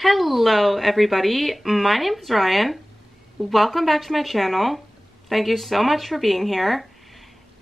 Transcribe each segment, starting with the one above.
Hello everybody, my name is Ryann. Welcome back to my channel. Thank you so much for being here.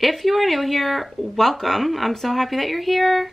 If you are new here, welcome. I'm so happy that you're here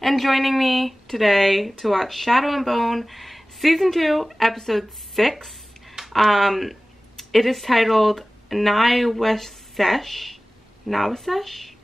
and joining me today to watch Shadow and Bone Season 2, Episode 6. Um, it is titled Naiwesesh. Nawasesh?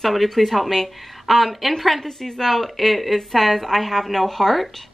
Somebody please help me. Um, in parentheses though, it, it says, I have no heart.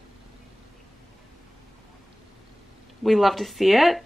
We love to see it.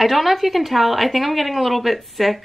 I don't know if you can tell. I think I'm getting a little bit sick.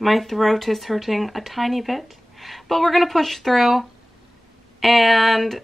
My throat is hurting a tiny bit. But we're to push through and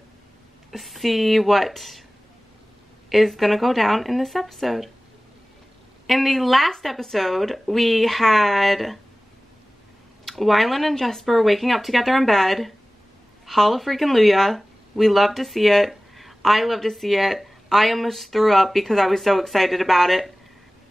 see what is to go down in this episode. In the last episode, we had Wylan and Jesper waking up together in bed. Hallelujah. We love to see it. I love to see it. I almost threw up because I was so excited about it.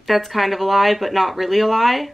That's kind of a lie, but not really a lie.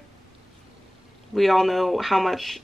We all know how much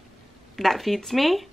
that feeds me.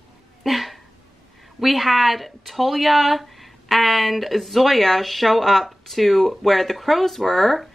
we had Tolia and Zoya show up to where the crows were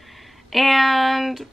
and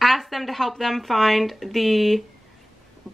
ask them to help them find the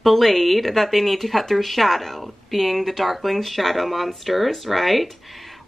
blade that they need to cut through Shadow, being the Darkling's shadow monsters, right?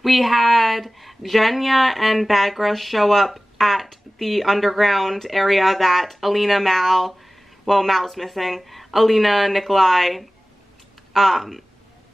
We had Genya and Baghra show up at the underground area that Alina, Mal, well, Mal's missing, Alina, Nikolai, um,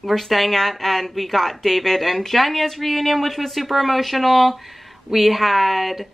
were staying at, and we got David and Genya's reunion, which was super emotional. We had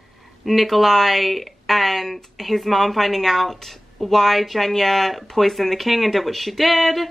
Nikolai and his mom finding out why Genya poisoned the king and did what she did.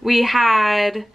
We had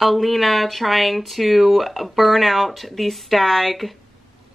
Alina trying to burn out the stag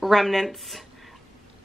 remnants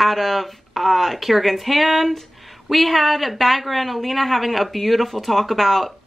out of uh, hand. We had Baghra and Alina having a beautiful talk about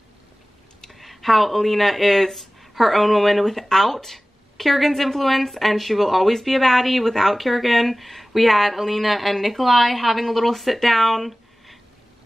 how Alina is her own woman without Kirigan's influence and she will always be a baddie without Kirigan. We had Alina and Nikolai having a little sit down,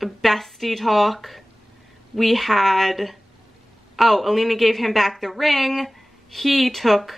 bestie talk. We had, oh, Alina gave him back the ring. He took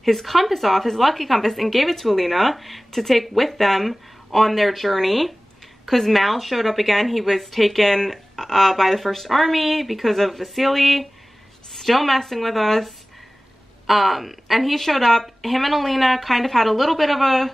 his compass off, his lucky compass, and gave it to Alina to take with them on their journey. Because Mal showed up again. He was taken uh, by the First Army because of Vasily. Still messing with us um, and he showed up. Him and Alina kind of had a little bit of a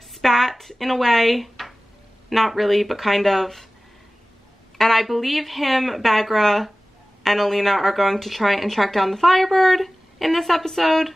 spat in a way. Not really, but kind of. And I believe him, Baghra, and Alina are going to try and track down the Firebird in this episode.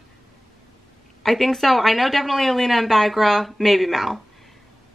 I think so. I know definitely Alina and Baghra, maybe Mal.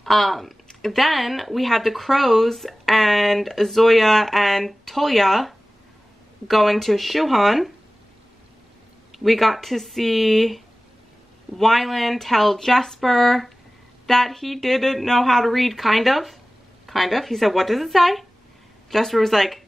Um, then we had the Crows and Zoya and Tolia going to Shu Han we got to see Wylan tell Jesper that he didn't know how to read, kind of. Kind of. He said, what does it say? Jesper was like,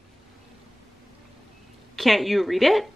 can't you read it?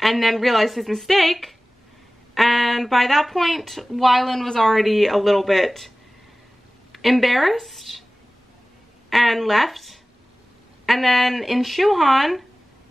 And then realized his mistake. And by that point, Wylan was already a little bit embarrassed and left. And then in Shu Han,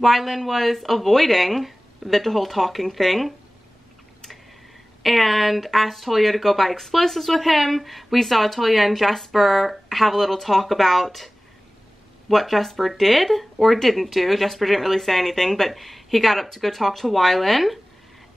Wylan was avoiding the whole talking thing and asked Tolia to go buy explosives with him. We saw Tolia and Jesper have a little talk about what Jesper did or didn't do. Jesper didn't really say anything, but he got up to go talk to Wylan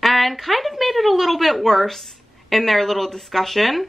and kind of made it a little bit worse in their little discussion.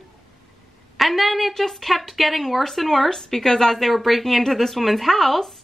And then it just kept getting worse and worse because as they were breaking into this woman's house,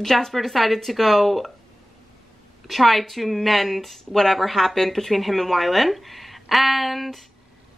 Jesper decided to go try to mend whatever happened between him and Wylan. And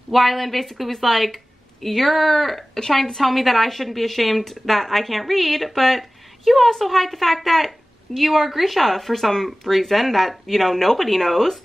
Wylan basically was like, you're trying to tell me that I shouldn't be ashamed that I can't read, but you also hide the fact that you are Grisha for some reason that, you know, nobody knows.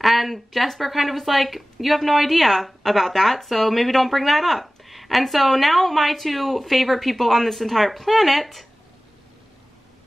And Jesper kind of was like, you have no idea about that, so maybe don't bring that up. And so now my two favorite people on this entire planet,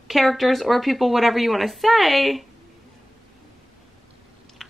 characters or people, whatever you want to say,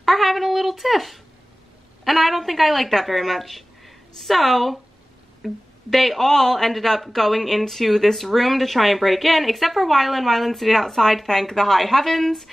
are having a little tiff. And I don't think I like that very much. So, they all ended up going into this room to try and break in, except for Wylan. Wylan stayed outside, thank the high heavens.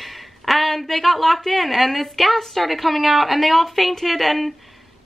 And they got locked in and this gas started coming out and they all fainted and,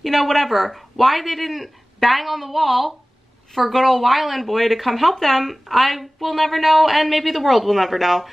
you know, whatever. Why they didn't bang on the wall for good old Wylan boy to come help them, I will never know and maybe the world will never know.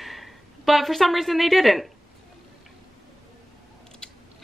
But for some reason they didn't.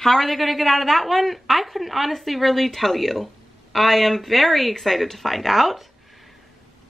How are they going to get out of that one? I couldn't honestly really tell you. I am very excited to find out.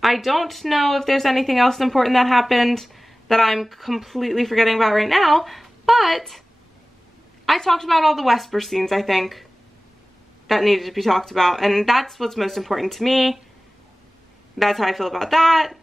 I don't know if there's anything else important that happened that I'm completely forgetting about right now, but I talked about all the Wesper scenes, I think, that needed to be talked about, and that's what's most important to me. That's how I feel about that.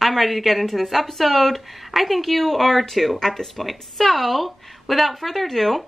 I'm ready to get into this episode. I think you are too at this point. So, without further ado,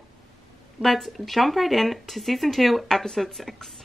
let's jump right in to season two, episode six.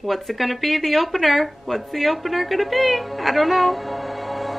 What's it gonna be, the opener? What's the opener gonna be? I don't know.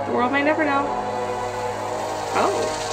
The world may never know. Oh.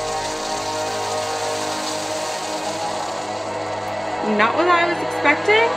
Not what I was expecting,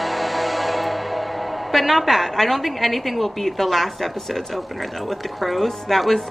but not bad. I don't think anything will beat the last episode's opener though with the crows. That was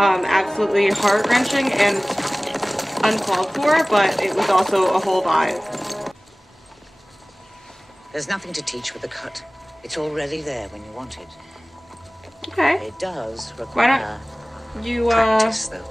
um, absolutely heart-wrenching and uncalled for, but it was also a whole vibe. There's nothing to teach with the cut. It's already there when you want it. Okay. It does Why require don't you, uh, practice, though.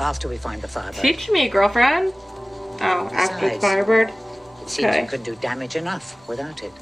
After we find the firebird, teach me, girlfriend? Oh, after the Firebird. it seems okay. you can do damage enough without it.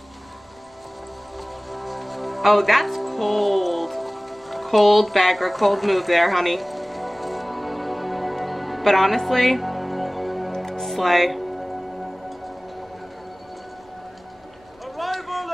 Oh, that's cold. Cold Baghra, cold move there, honey. But honestly, slay.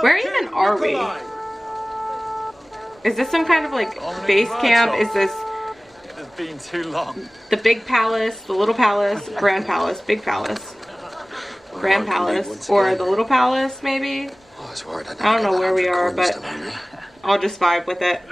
Where even are we? Is this some kind of like base camp? Is this It has been too long. the big palace, the little palace, grand palace, big palace, grand palace, or the little palace maybe? Oh, I was worried I'd I don't know where we are, but- still on me. I'll just vibe with it.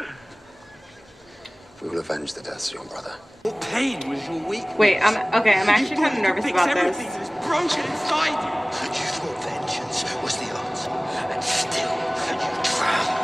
We will avenge the deaths of your brother. Your pain was your weakness. Wait, I'm okay. I'm actually kind of nervous Fix about everything this. broken inside you. And you thought vengeance was the answer. And still, you drown.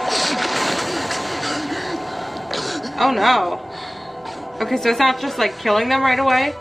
Oh no. Okay, so it's not just like killing them right away.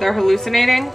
They're hallucinating.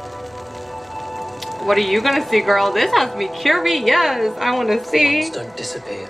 What are you gonna see, girl? This has me curious. I want to see. don't disappear.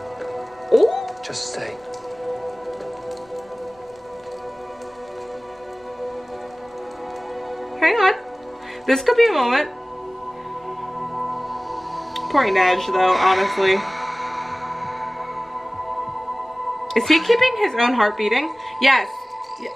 Oh, Just stay. Hang on. This could be a moment. Poor Inej, though, honestly. Is he keeping his own heart beating? Yes. Ye-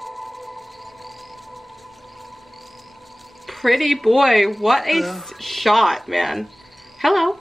Pretty boy. What a s- shot, man. Hello.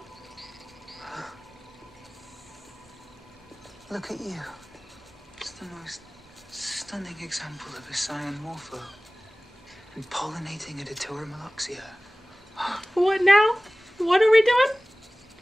Look at you. It's the most stunning example of a cyan morpho. And pollinating a datura meloxia. What now? What are we doing?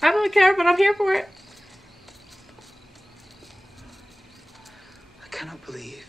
I don't care, but I'm here for it. I cannot believe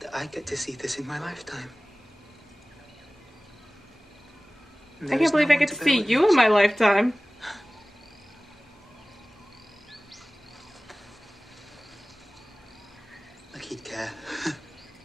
that I get to see this in my lifetime. I can't believe no I get to see you in my lifetime. Like he'd care.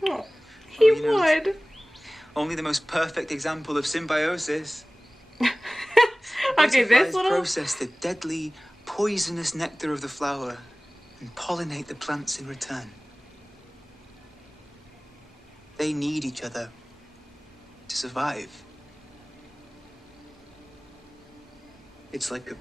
Oh, he he knows. would. Only the most perfect example of symbiosis. okay, this little. process the deadly, poisonous nectar of the flower and pollinate the plants in return. They need each other to survive. It's like a.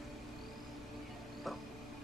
Well,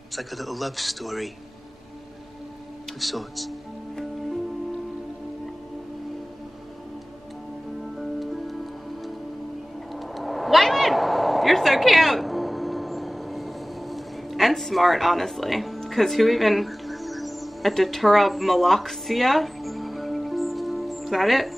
it's like a little love story of sorts. Cute! And smart, honestly. Because who even... A Datura Meloxia? Is that it?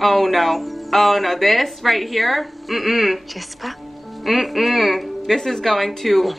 Oh no. Oh no, this right here? Mm-mm. Jesper? Mm-mm. This is going to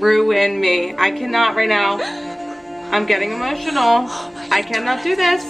ruin me. I cannot right now. I'm getting emotional. I cannot do this.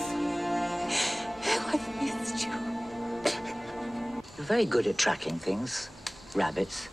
Very good at tracking things. Rabbits.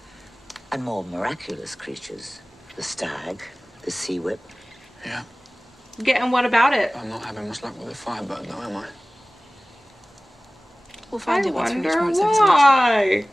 And more miraculous creatures. The stag, the sea whip. Yeah. Getting what about it? I'm not having much luck with the firebird, though, am I? We'll find I it once we reach wonder Mount why.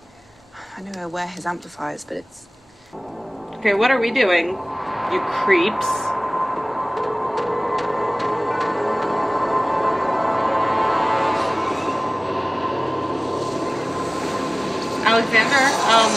I know where his amplifiers, but it's Okay, what are we doing? You creeps. Alexander, um,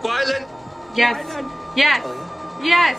Wylan! yes, yes, yes.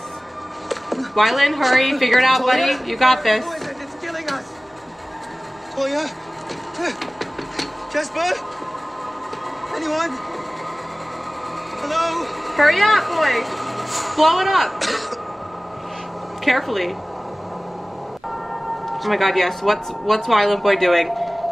Wylan, hurry, figure it out, buddy. You got this. Poison, it's killing us! Tolia? Jesper? Anyone? Hello? Hurry up, boy. Blow it up. Carefully. Oh my god, yes. What's what's Wylan Boy doing?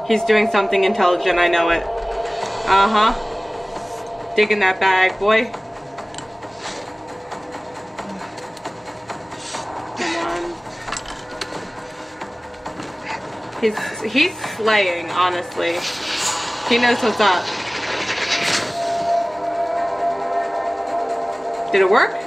He's doing something intelligent, I know it. Uh-huh. Digging that bag, boy. Come on. He's he's slaying, honestly. He knows what's up. Did it work?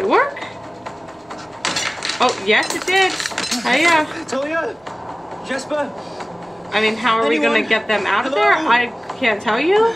Did it work? Oh, yes it did. Oh yeah. Tolia? Jesper? I mean, how are we gonna get them out of there? I can't tell you.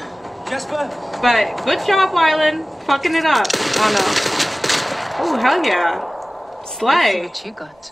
Jesper? But good job, Wylan. Fucking it up. Oh no. Oh, hell yeah. See Slay. what you got.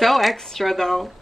So extra though.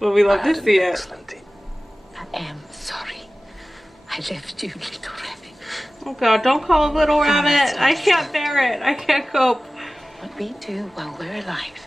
But we love to see it. I am sorry. I left you, little rabbit. Oh god, don't call a little rabbit. I can't bear it. I can't cope. What we do while we're alive.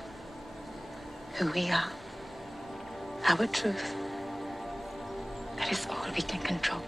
Who we are. Our truth. That is all we can control.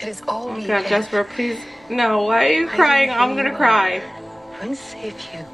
It is all Oh we god, have. Jesper, please. No, why are you crying? I'm gonna cry. Will save you.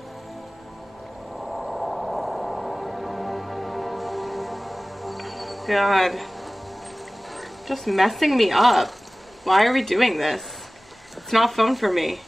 God. Just messing me up. Why are we doing this? It's not fun for me.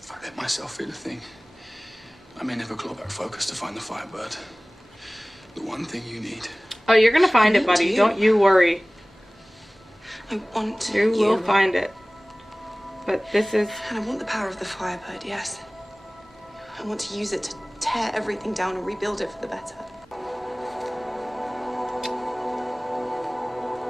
If I let myself feel a thing, I may never claw back focus to find the firebird. The one thing you need. Oh, you're gonna find it, buddy. too. Don't you worry. I want to. You will find it. But this is And I want the power of the Firebird, yes. I want to use it to tear everything down and rebuild it for the better.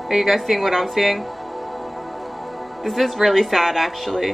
Are you guys seeing what I'm seeing? This is really sad, actually.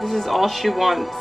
This is all she wants.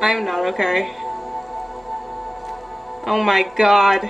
I'm not okay. Oh my god.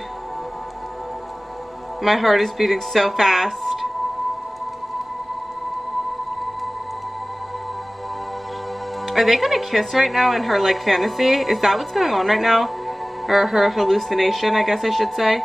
My heart is beating so fast. Are they gonna kiss right now in her like fantasy? Is that what's going on right now? Or her hallucination, I guess I should say?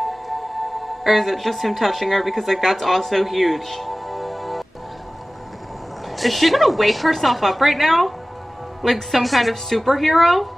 Or is it just him touching her because like that's also huge? Is she gonna wake herself up right now? Like some kind of superhero?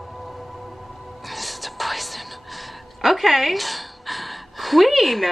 This is the poison. Okay. Queen!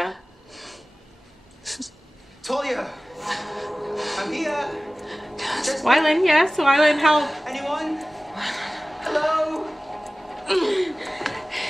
Tolia! I'm here! Wylan, yes, Wylan, help. Anyone? Hello?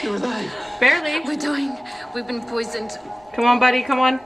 You're alive. Barely. We're dying. We've been poisoned. Come on, buddy, come on.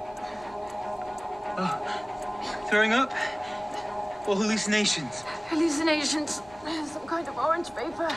Uh, throwing up? Or hallucinations? Hallucinations. Some kind of orange vapor.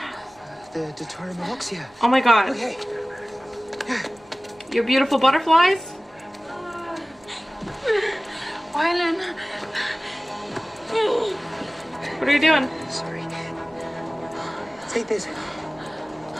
The deuteromoxia. Oh my god. Okay. Your beautiful butterflies? Wylan. What are you doing? Sorry. Take this.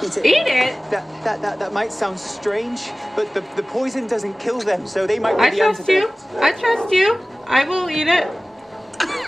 Eat it. Eat it? That, that, that, that might sound strange, but the, the poison doesn't kill them, so they might be I the trust you. I trust you. I will eat it.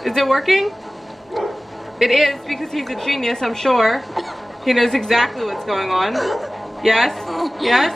Is it working? It is because he's a genius, I'm sure. He knows exactly what's going on. Yes? Yes?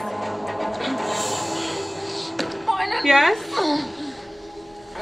Yes?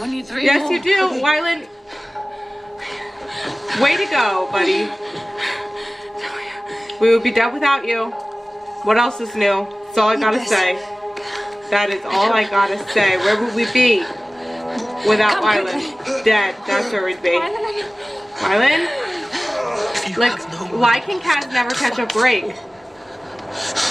I need three Yes, more. you do. Wylan. Way to go, buddy. We would be dead without you. What else is new? That's all I gotta say. That is all I gotta say. Where would we be without Come Wylan? Dead. That's where we'd be. Wylan, Wylan? If you Like, no why can Kaz never catch a break?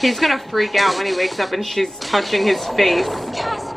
He's gonna freak out when he wakes up and she's touching his face. Kaz.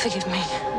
Forgive me.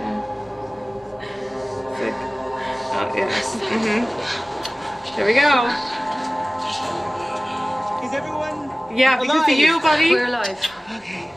Yes. Mm-hmm. There we go. Is everyone? Yeah, because of you, buddy. We're alive. Okay.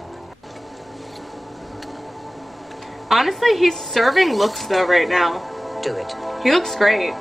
Honestly, he's serving looks though right now. Do it. He looks great.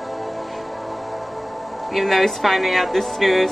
Even though he's finding out this news.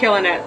Killing it.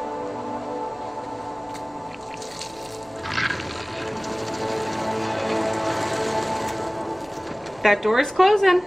That door is closing.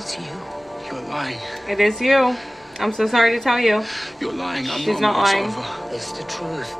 Because it's you. You're lying. It is you. I'm so sorry to tell you. You're lying. I'm She's not not lying. Markova. It's the truth.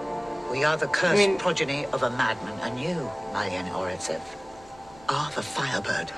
We are the cursed mean- progeny of a madman, and you, Malyen Oretsev, are the Firebird.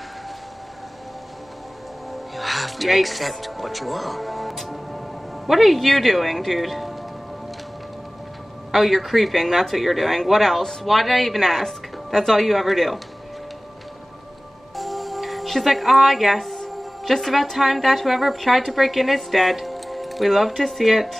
You have to Yikes. accept what you are. What are you doing, dude? Oh, you're creeping. That's what you're doing. What else? Why did I even ask? That's all you ever do. She's like, ah, yes. Just about time that whoever tried to break in is dead. We love to see it.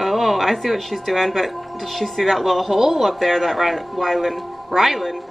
Oh, I see what she's doing, but did she see that little hole up there that Ry- Rylan, Rylan?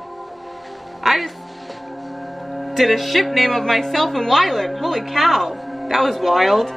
I just did a ship name of myself and Wylan. Holy cow. That was wild.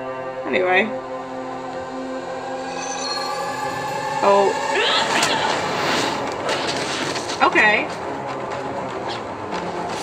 Anyway. Oh. Okay.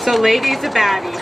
So lady's a baddie.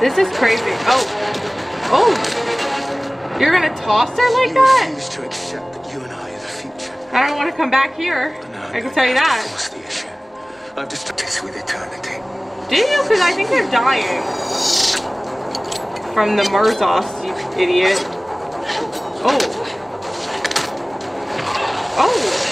This is crazy. Oh. Oh. You're gonna toss her like You that? refuse to accept that you and I are the future. I don't want to come back here. No, I can no, tell you that. What's the issue? I've just this with eternity. Do you? Because I think they're dying. From the Merzost, you idiot. Oh. Oh.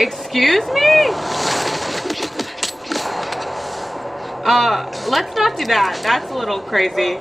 Excuse me? Uh, let's not do that. That's a little crazy.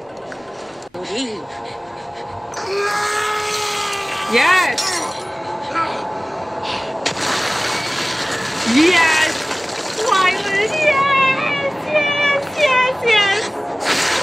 Yes. Yes. Violet, yes, yes, yes, yes.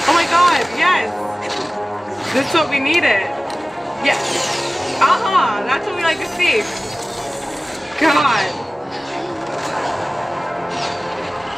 Oh my god, yes. This is what we needed. Yes. Uh-huh, that's what we like to see. God.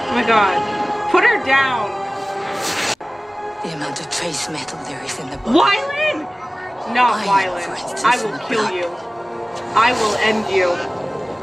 Oh my god. Put her down. The amount of trace metal there is in the body. Wylan! Not Iron, Wylan. I will kill blood. you. I will end you.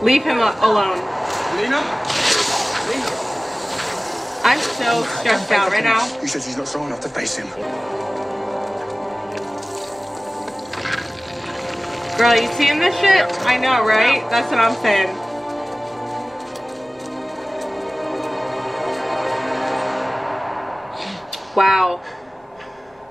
Leave him a- alone. Lena? I'm so stressed out right now. He says he's not strong enough to face him. Girl, you seeing this shit? I know, right? That's what I'm saying. Wow.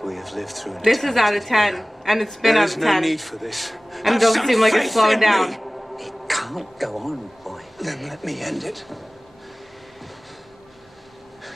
We have lived through. This is out of eternity 10. And it's been There out is of no need for this. And it doesn't seem like it's faith slowing down. me. It can't go on, boy. Then let me end it.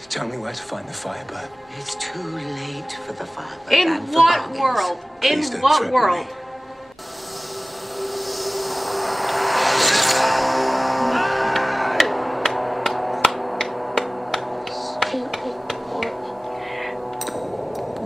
Tell me where to find the Firebird. It's too late for the Firebird. In and what bargains. world? In don't what world? me.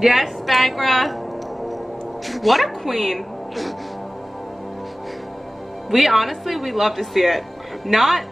Yes, Baghra. What a queen. We honestly, we love to see it. Not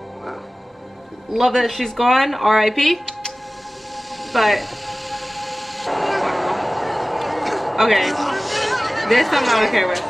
love that she's gone, RIP. But, okay. This I'm not okay with.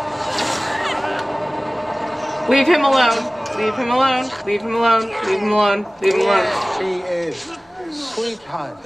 Leave him alone. Leave him alone. Leave him alone. Leave him alone. Leave him alone. She is. Sweetheart.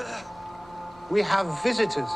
We have visitors,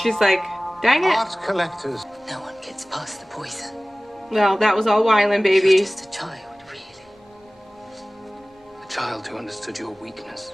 She's like, dang it. art collectors. No one gets past the poison. Well, that was all Wylan, You're baby. just a child, really. A child who understood your weakness.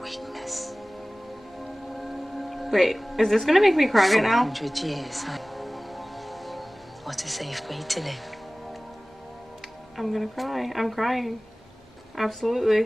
Weakness. Wait, is this gonna make me cry right now? 400 years. I... What a safe way to live. I'm gonna cry. I'm crying. Absolutely.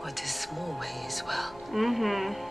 What a small way as well. Mm-hmm.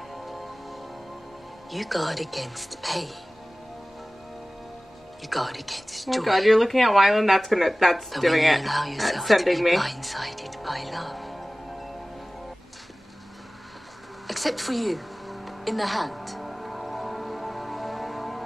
You guard against pain. You guard against oh joy. Oh god, you're looking at Wylan. That's gonna. That's But doing it. allow That's yourself to sending be me. blindsided by love. Except for you, in the hand.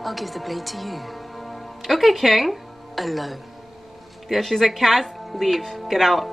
I'll give the blade to you, Okay, King. alone. Yeah, she's like, Kaz, leave. Get out.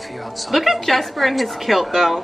Wait for you outside. Look at before we Jesper in his kilt, Alcatraz. though.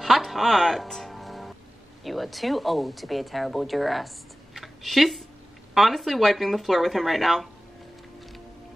Hot, hot. You are too old to be a terrible Durast. She's honestly wiping the floor with him right now.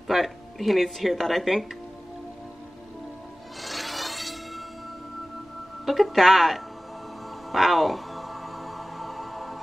But he needs to hear that, I think. Look at that. Wow.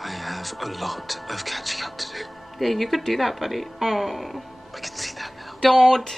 I have a lot of catching up to do. Yeah, you could do that, buddy. Oh. I can see that now. Don't.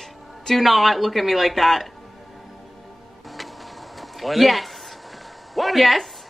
Do not look at me like that. Yes. What? Yes.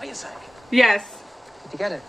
Wait a sec. Yes. Did you get it?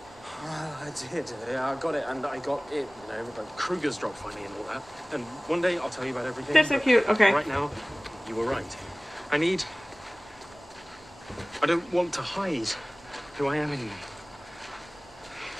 Well, I did. Yeah, I got it, and I got it. You know, like Kruger's drop finally and all that. And one day I'll tell you about everything. They're so cute. Okay. Right now, you were right. I need. I don't want to hide who I am anymore.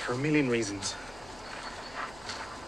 For a million reasons,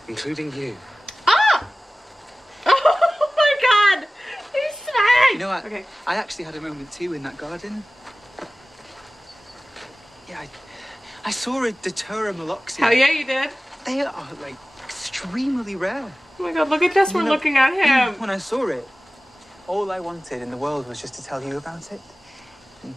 including you. Ah! Oh my god! He's smacked! You know what? Okay. I actually had a moment too in that garden. Yeah, I, I saw a Datura Moloxia. Hell yeah, you did. They are like extremely rare. Oh my god, look at Jesper You know, looking at him. When I saw it, all I wanted in the world was just to tell you about it. And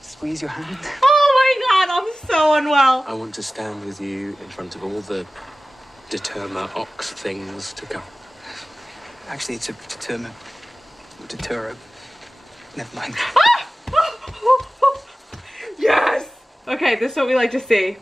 squeeze your hand. Oh my god, I'm so unwell. I want to stand with you in front of all the determa ox things to come. Actually, it's a Datura. Datura. Never mind. yes! Okay, this is what we like to see.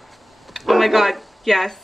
Oh my god, yes.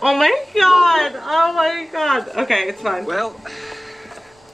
Oh my god, oh my god. Okay, it's fine. Well,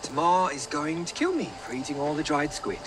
Tamar is going to kill me for eating all the dried squid.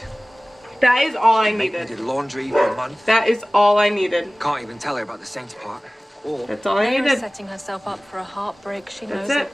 That is all I Make me needed. did laundry for a month. That is all I needed. Can't even tell her about the saints part. Or That's all I Mayra's needed. setting herself up for a heartbreak. She knows it. it.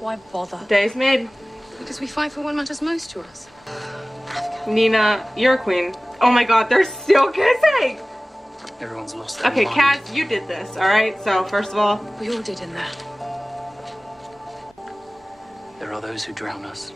Why bother? Day's made. Because we fight for what matters most to us. Nina, you're a queen. Oh my god, they're still kissing! Everyone's lost their Okay, mind. Kaz, you did this, alright? So, first of all, We all did in there. There are those who drown us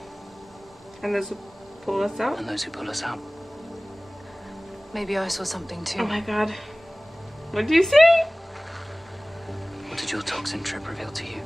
and those who pull us out. and those who pull us out. Maybe I saw something too. Oh my god. What did you see? What did your toxin trip reveal to you?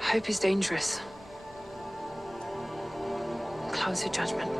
Hope is dangerous. Clouds your judgment.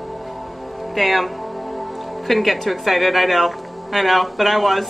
Damn. Couldn't get too excited, I know. I know, but I was.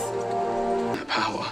That power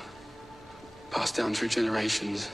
passed down through generations.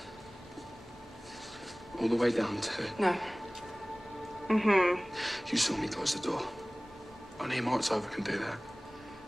All the way down to No. Mm-hmm. you saw me close the door. Only Morozova can do that.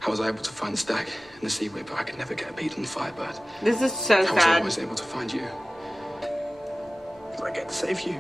I was able to find Stag in the Seaway, but I could never get a beat on the Firebird. This is so sad. I was sad. always able to find you. Because I get to save you.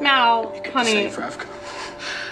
Mal, You get to honey. save Ravka.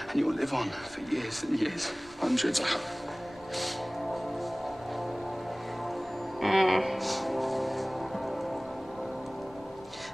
And you'll live on for years and years. Hundreds, I hope. Mm.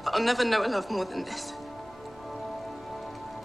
But I'll never know a love more than this.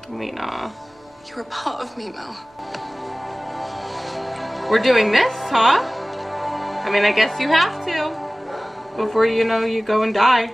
Mina. You're a part of me, Mel. We're doing this, huh? I mean, I guess you have to. Before you know you go and die.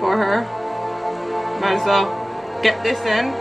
For her. Might as well get this in.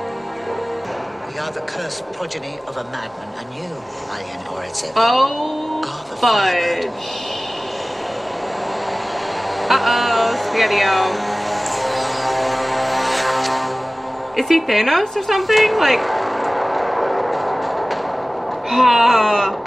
We are the cursed progeny of a madman, and you, Alien Orative. Oh, are the fudge. Uh-oh, Spaghetti-O. Is he Thanos or something? Like, ah,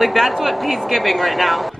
like that's what he's giving right now.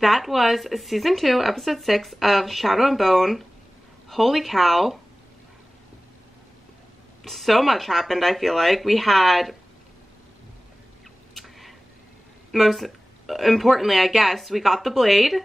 That was season two, episode six of Shadow and Bone. Holy cow. so much happened, I feel like. We had, most importantly, I guess, we got the blade.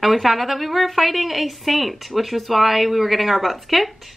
And we found out that we were fighting a saint, which was why we were getting our butts kicked.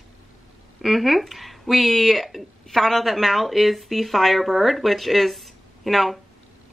Mm-hmm. We found out that Mal is the Firebird, which is, you know,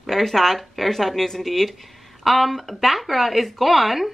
very sad. Very sad news indeed. Um, Baghra is gone.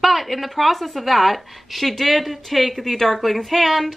But in the process of that, she did take the Darkling's hand.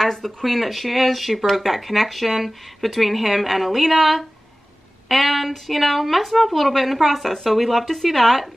As the queen that she is, she broke that connection between him and Alina. And, you know, messed him up a little bit in the process. So we love to see that.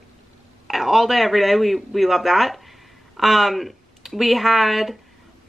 All day, every day, we, we love that. Um, we had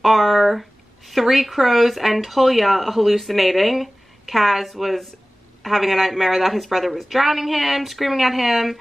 our three crows and Tolia hallucinating. Kaz was having a nightmare that his brother was drowning him, screaming at him.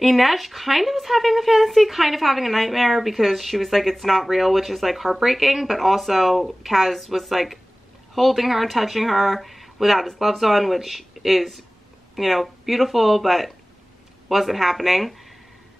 Inej kind of was having a fantasy, kind of having a nightmare because she was like, it's not real, which is like heartbreaking, but also Kaz was like holding her touching her without his gloves on, which is, you know, beautiful, but wasn't happening.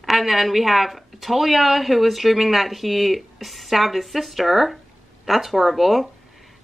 And then we have Tolia, who was dreaming that he stabbed his sister. That's horrible.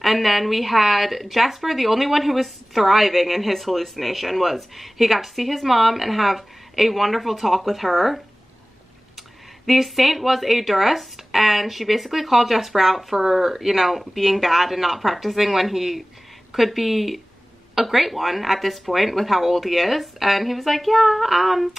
And then we had Jesper, the only one who was thriving in his hallucination was he got to see his mom and have a wonderful talk with her. The saint was a Durast, and she basically called Jesper out for, you know, being bad and not practicing when he could be a great one at this point with how old he is. And he was like, yeah, um,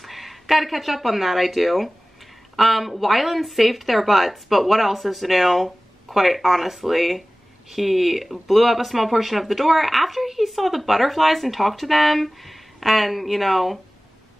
gotta catch up on that, I do. Um, Wylan saved their butts, but what else is new, quite honestly? He blew up a small portion of the door after he saw the butterflies and talked to them and, you know,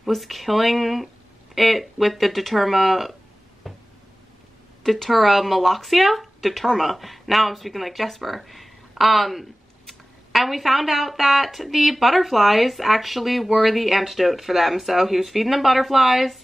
was killing it with the Determa Deterra Meloxia? Determa. Now I'm speaking like Jesper. Um, and we found out that the butterflies actually were the antidote for them. So he was feeding them butterflies,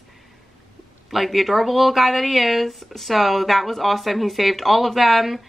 like the adorable little guy that he is. So that was awesome. He saved all of them.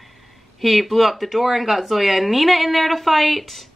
He blew up the door and got Zoya and Nina in there to fight.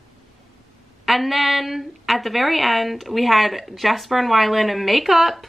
And then at the very end, we had Jesper and Wylan make up.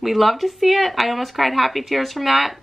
We love to see it. I almost cried happy tears from that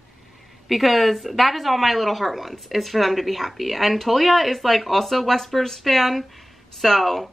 because that is all my little heart wants is for them to be happy. And Tolia is like also Wesper's fan, so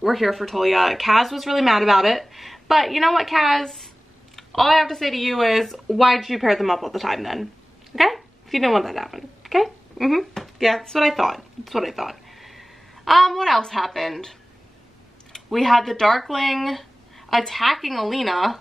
we're here for Tolia. Kaz was really mad about it, but you know what, Kaz? All I have to say to you is, why did you pair them up all the time then? Okay? If you didn't want that to happen. Okay? Mm-hmm. Yeah, that's what I thought. That's what I thought. Um, what else happened? We had the Darkling attacking Alina.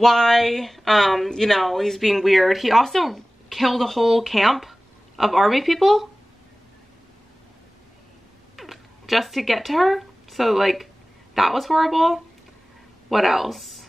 Why, um, you know, he's being weird. He also killed a whole camp of army people just to get to her. So, like, that was horrible. What else?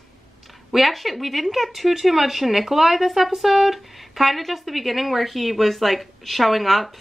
We actually, we didn't get too, too much to Nikolai this episode kind of just the beginning where he was like showing up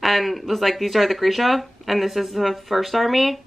and was like, these are the Grisha and this is the first army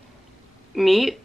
meet.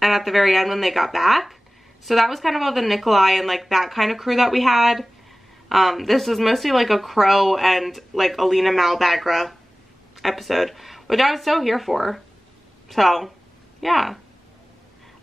And at the very end when they got back. So that was kind of all the Nikolai and like that kind of crew that we had. Um, this was mostly like a Crow and like Alina Mal Baghra episode, which I was so here for. So, yeah.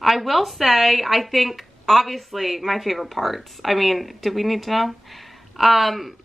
I will say, I think, obviously, my favorite parts. I mean, did we need to know? um,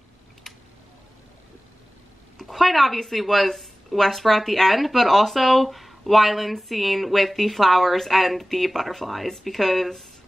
quite obviously was Wesper at the end, but also Wylan's scene with the flowers and the butterflies because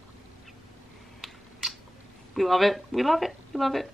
we love it. We love it. We love it.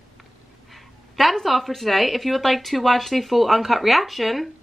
That is all for today. If you would like to watch the full uncut reaction,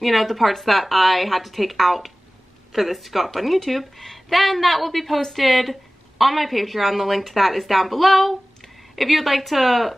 you know, the parts that I had to take out for this to go up on YouTube, then that will be posted on my Patreon. The link to that is down below. If you'd like to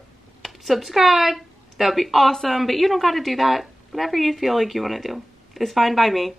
subscribe, that would be awesome. But you don't got to do that. Whatever you feel like you want to do is fine by me.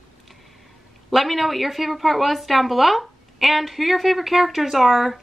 Let me know what your favorite part was down below and who your favorite characters are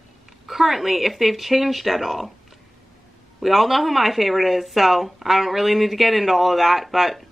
currently, if they've changed at all. We all know who my favorite is, so I don't really need to get into all of that, but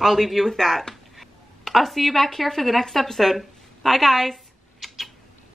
I'll leave you with that. I'll see you back here for the next episode. Bye, guys.